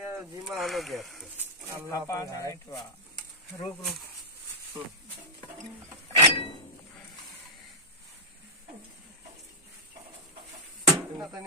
के हलो गया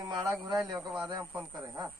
माड़ा घुराई लियो बाद फ़ोन करें हाँ?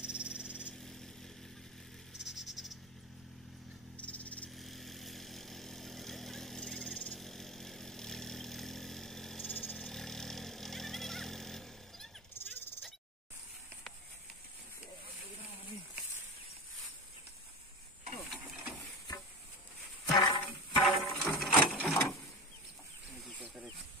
चल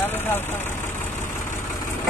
चल चल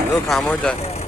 जो Thank जाए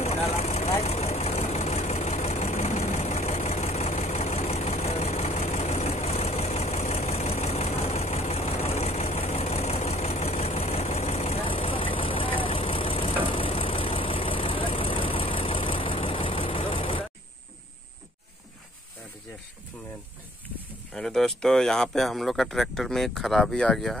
हेलो दोस्तों, यहाँ पे हम लोग का ट्रैक्टर में खराबी आ गया।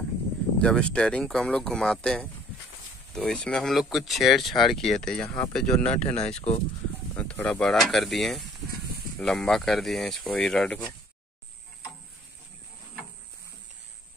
जब स्टेयरिंग को हम लोग घुमाते हैं तो इसमें हम लोग कुछ छेड़छाड़ किए थे। यहाँ पे जो नट है ना, इसको थोड़ा बड़ा कर दिए, लंबा कर दिए इसको, ये रड को।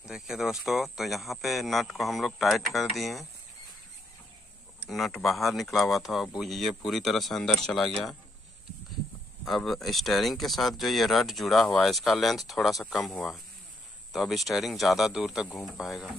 देखिए दोस्तों तो यहाँ पे नट को हम लोग टाइट कर दिए। नट बाहर निकला हुआ था, अब ये पूरी तरह से अंदर चला गया। अब स्टेयरिंग के साथ जो ये रड जुड़ा हुआ है, इसका लेंथ थोड़ा सा कम हुआ है तो अब स्टेयरिंग ज़्यादा दूर तक घूम पाएगा।